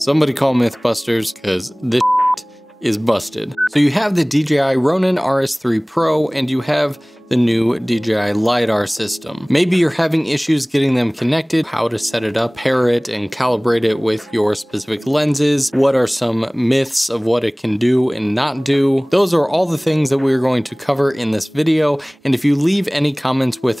Somebody call Mythbusters because this is busted. So you have the DJI Ronin RS3 Pro and you have the new DJI LiDAR system. Maybe you're having issues getting them connected, how to set it up, pair it, and calibrate it with your specific lenses. What are some myths of what it can do and not do? Those are all the things that we're going to cover in this video. And if you leave any comments with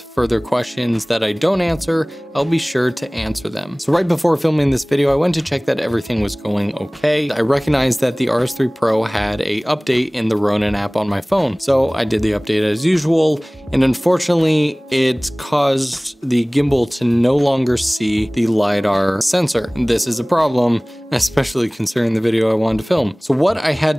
further questions that I don't answer, I'll be sure to answer them. So right before filming this video, I went to check that everything was going okay. I recognized that the RS3 Pro had a update in the Ronin app on my phone. So I did the update as usual and unfortunately it caused the gimbal to no longer see the LiDAR sensor. This is a problem, especially considering the video I wanted to film. So what I had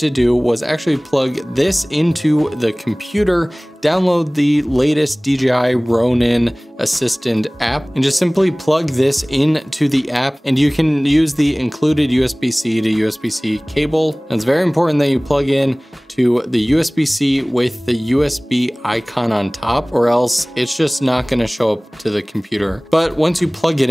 to do was actually plug this into the computer, download the latest DJI Ronin Assistant app, and just simply plug this into the app, and you can use the included USB-C to USB-C cable. And it's very important that you plug in to the USB-C with the USB icon on top, or else it's just not gonna show up to the computer. But once you plug it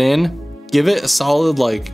in, give it a solid like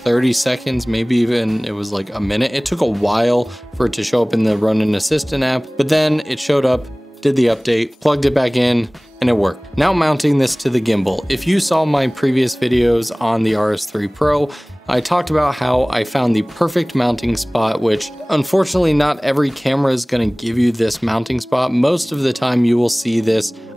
30 seconds, maybe even it was like a minute. It took a while for it to show up in the Ronin Assistant app, but then it showed up, did the update, plugged it back in, and it worked. Now mounting this to the gimbal. If you saw my previous videos on the RS3 Pro, I talked about how I found the perfect mounting spot, which unfortunately not every camera is gonna give you this mounting spot. Most of the time you will see this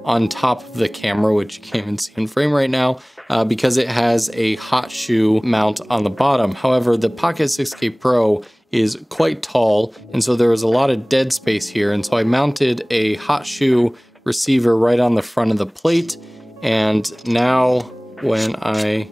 on top of the camera, which you can't even see in frame right now, uh, because it has a hot shoe mount on the bottom. However, the Pocket 6K Pro is quite tall, and so there was a lot of dead space here, and so I mounted a hot shoe receiver right on the front of the plate, and now when I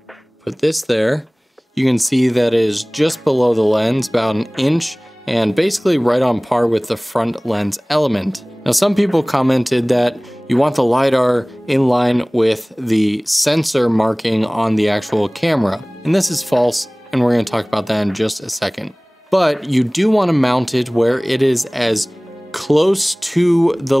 put this there, you can see that is just below the lens, about an inch, and basically right on par with the front lens element. Now some people commented that you want the LiDAR in line with the sensor marking on the actual camera. And this is false, and we're gonna talk about that in just a second. But you do wanna mount it where it is as close to the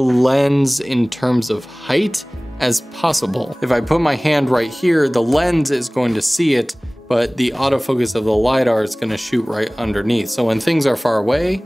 lens in terms of height as possible. If I put my hand right here, the lens is going to see it, but the autofocus of the LiDAR is gonna shoot right underneath. So when things are far away,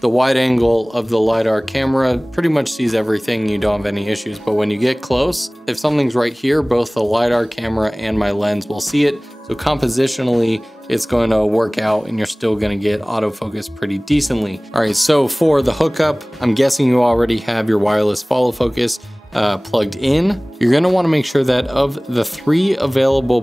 the wide angle of the LiDAR camera pretty much sees everything, you don't have any issues. But when you get close, if something's right here, both the LiDAR camera and my lens will see it. So compositionally, it's going to work out and you're still gonna get autofocus pretty decently. All right, so for the hookup, I'm guessing you already have your wireless follow focus uh, plugged in. You're gonna wanna make sure that of the three available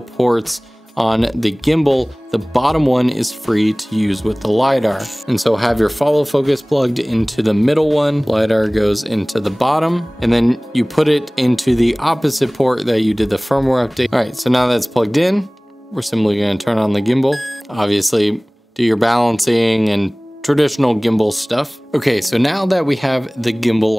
ports on the gimbal, the bottom one is free to use with the LiDAR. And so have your follow focus plugged into the middle one, LiDAR goes into the bottom, and then you put it into the opposite port that you did the firmware update. All right, so now that's plugged in, we're simply gonna turn on the gimbal. Obviously, do your balancing and traditional gimbal stuff. Okay, so now that we have the gimbal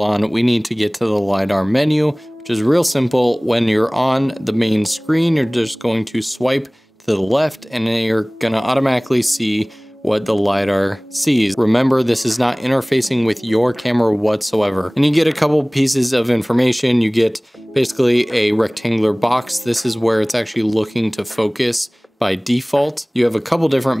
on, we need to get to the LiDAR menu, which is real simple. When you're on the main screen, you're just going to swipe the left and then you're gonna automatically see what the LiDAR sees. Remember, this is not interfacing with your camera whatsoever. And you get a couple pieces of information. You get basically a rectangular box. This is where it's actually looking to focus by default. You have a couple different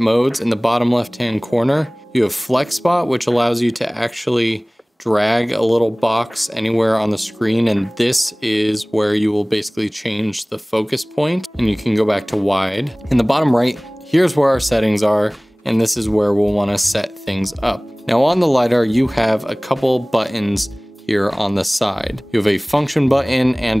modes in the bottom left-hand corner. You have flex spot, which allows you to actually drag a little box anywhere on the screen and this is where you will basically change the focus point and you can go back to wide. In the bottom right, here's where our settings are and this is where we'll wanna set things up. Now on the LiDAR, you have a couple buttons here on the side. You have a function button and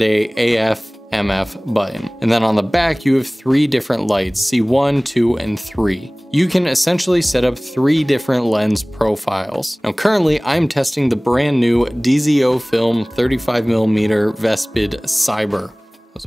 a AF MF button. And then on the back, you have three different lights, C1, 2, and 3. You can essentially set up three different lens profiles. Now currently, I'm testing the brand new DZO Film 35mm Vespid Cyber.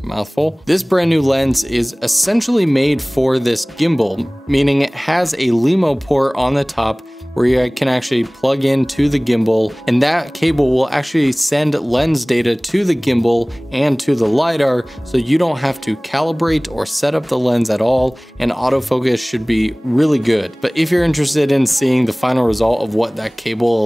A mouthful. This brand new lens is essentially made for this gimbal, meaning it has a LEMO port on the top where you can actually plug into the gimbal and that cable will actually send lens data to the gimbal and to the LiDAR so you don't have to calibrate or set up the lens at all and autofocus should be really good. But if you're interested in seeing the final result of what that cable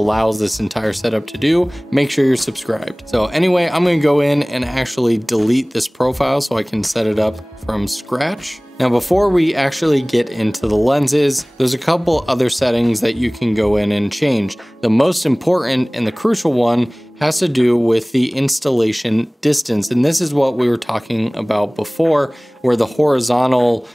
allows this entire setup to do, make sure you're subscribed. So anyway, I'm gonna go in and actually delete this profile so I can set it up from scratch. Now before we actually get into the lenses, there's a couple other settings that you can go in and change. The most important and the crucial one has to do with the installation distance. And this is what we were talking about before, where the horizontal,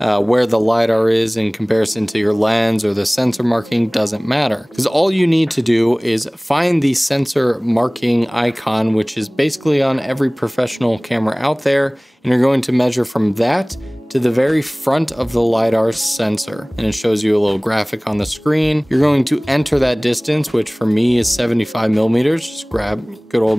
uh, where the LiDAR is in comparison to your lens or the sensor marking doesn't matter. Because all you need to do is find the sensor marking icon, which is basically on every professional camera out there. And you're going to measure from that to the very front of the LiDAR sensor. And it shows you a little graphic on the screen. You're going to enter that distance, which for me is 75 millimeters. Just grab good old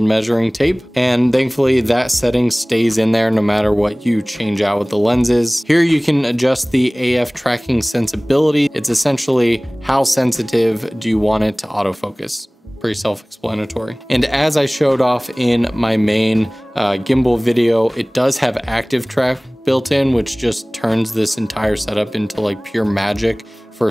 measuring tape. And thankfully that setting stays in there no matter what you change out with the lenses. Here you can adjust the AF tracking sensibility. It's essentially how sensitive do you want it to autofocus pretty self-explanatory. And as I showed off in my main uh, gimbal video, it does have active track built in, which just turns this entire setup into like pure magic for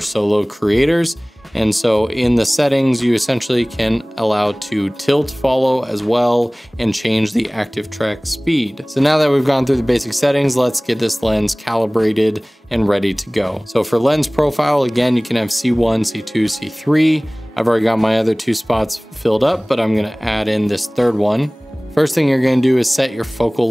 solo creators. And so in the settings, you essentially can allow to tilt follow as well and change the active track speed. So now that we've gone through the basic settings, let's get this lens calibrated and ready to go. So for lens profile, again, you can have C1, C2, C3. I've already got my other two spots filled up, but I'm gonna add in this third one First thing you're gonna do is set your focal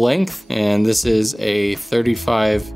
length, and this is a 35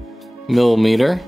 millimeter.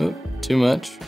Oop, too much.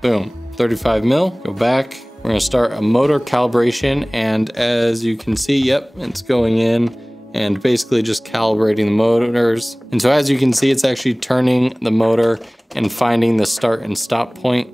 Boom, 35 mil, go back. We're gonna start a motor calibration, and as you can see, yep, it's going in and basically just calibrating the motors. And so as you can see, it's actually turning the motor and finding the start and stop point.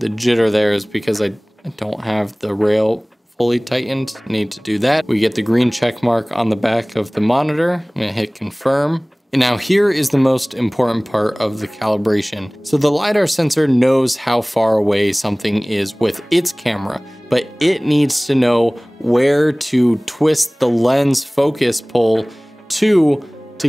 The jitter there is because I, I don't have the rail fully tightened. Need to do that. We get the green check mark on the back of the monitor. I'm gonna hit confirm. And now here is the most important part of the calibration. So the LiDAR sensor knows how far away something is with its camera, but it needs to know where to twist the lens focus pull to to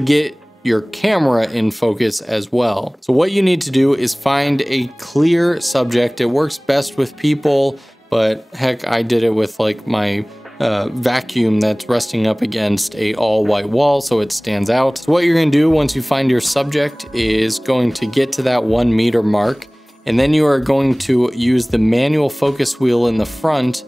get your camera in focus as well. So what you need to do is find a clear subject. It works best with people but heck, I did it with like my uh, vacuum that's resting up against a all white wall so it stands out. So what you're gonna do once you find your subject is going to get to that one meter mark and then you are going to use the manual focus wheel in the front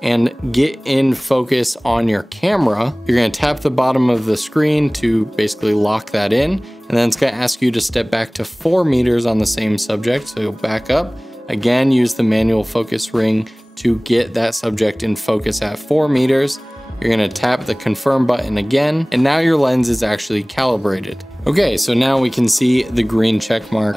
and get in focus on your camera. You're gonna tap the bottom of the screen to basically lock that in and then it's gonna ask you to step back to four meters on the same subject. So back up, again use the manual focus ring to get that subject in focus at four meters. You're gonna tap the confirm button again, and now your lens is actually calibrated. Okay, so now we can see the green check mark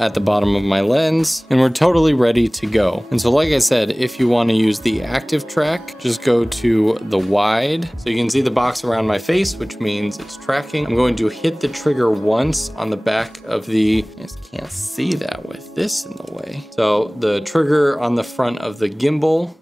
at the bottom of my lens, and we're totally ready to go. And so like I said, if you wanna use the active track, just go to the wide. So you can see the box around my face, which means it's tracking. I'm going to hit the trigger once on the back of the, I just can't see that with this in the way. So the trigger on the front of the gimbal,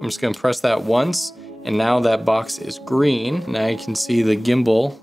I'm just gonna press that once and now that box is green. Now you can see the gimbal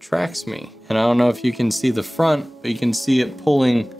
tracks me. And I don't know if you can see the front, but you can see it pulling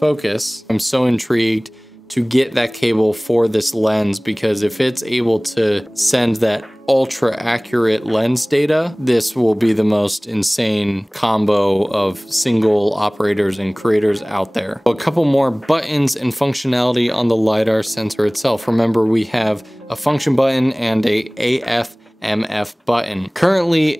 focus. I'm so intrigued to get that cable for this lens because if it's able to send that ultra accurate lens data, this will be the most insane combo of single operators and creators out there. A couple more buttons and functionality on the LiDAR sensor itself. Remember, we have a function button and a AF MF button. Currently,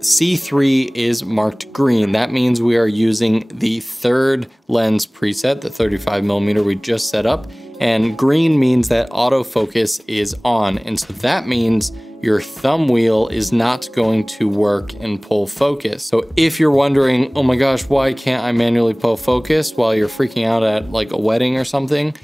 C3 is marked green. That means we are using the third lens preset, the 35 millimeter we just set up, and green means that autofocus is on. And so that means your thumb wheel is not going to work and pull focus. So if you're wondering, oh my gosh, why can't I manually pull focus while you're freaking out at like a wedding or something?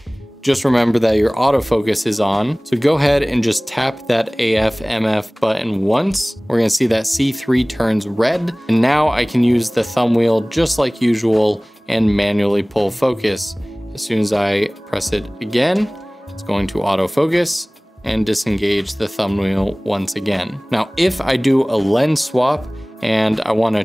Just remember that your autofocus is on. So go ahead and just tap that AF MF button once. We're gonna see that C3 turns red. And now I can use the thumb wheel just like usual and manually pull focus. As soon as I press it again, it's going to autofocus and disengage the thumb wheel once again. Now, if I do a lens swap and I wanna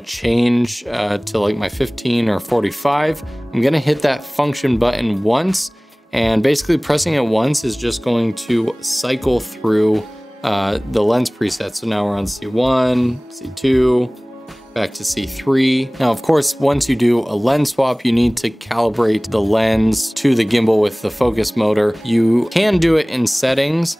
change uh, to like my 15 or 45, I'm gonna hit that function button once and basically pressing it once is just going to cycle through uh, the lens preset. So now we're on C1, C2, back to C3. Now, of course, once you do a lens swap, you need to calibrate the lens to the gimbal with the focus motor. You can do it in settings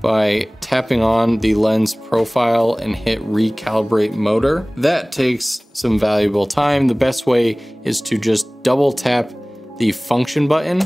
by tapping on the lens profile and hit recalibrate motor. That takes some valuable time. The best way is to just double tap the function button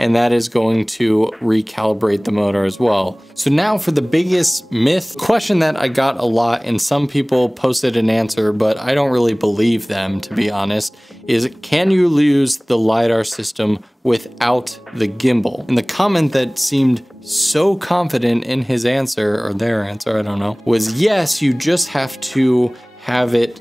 and that is going to recalibrate the motor as well. So now for the biggest myth, question that I got a lot and some people posted an answer, but I don't really believe them to be honest, is can you lose the LiDAR system without the gimbal? And the comment that seemed so confident in his answer, or their answer, I don't know, was yes, you just have to have it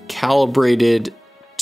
calibrated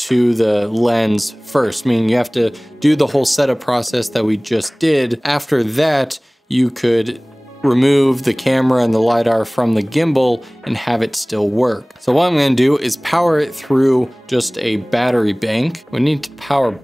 to the lens first, meaning you have to do the whole setup process that we just did. After that, you could remove the camera and the LiDAR from the gimbal and have it still work. So what I'm gonna do is power it through just a battery bank. We need to power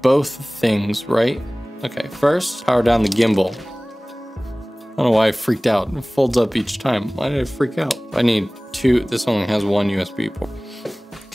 both things, right? Okay, first, power down the gimbal. I don't know why I freaked out. It folds up each time. Why did I freak out? I need two, this only has one USB port.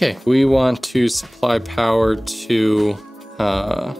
Okay, we want to supply power to uh,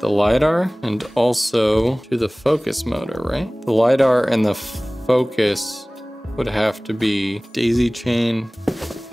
the LiDAR and also to the focus motor, right? The LiDAR and the focus would have to be daisy chain.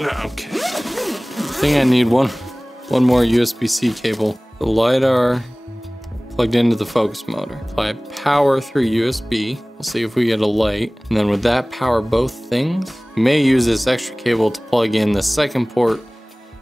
Okay. I think I need one, one more USB-C cable. The LiDAR plugged into the focus motor. Apply power through USB. We'll see if we get a light. And then would that power both things? We may use this extra cable to plug in the second port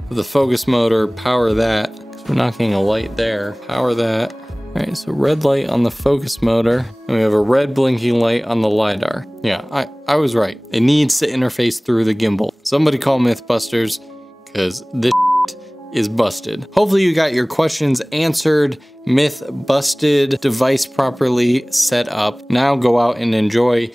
of the focus motor, power that, we're not getting a light there. Power that. All right, so red light on the focus motor, and we have a red blinking light on the LiDAR. Yeah, I, I was right. It needs to interface through the gimbal. Somebody call Mythbusters, because this is busted. Hopefully you got your questions answered, myth busted, device properly set up. Now go out and enjoy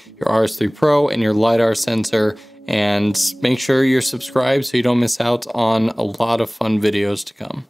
your RS3 Pro and your LiDAR sensor and make sure you're subscribed so you don't miss out on a lot of fun videos to come.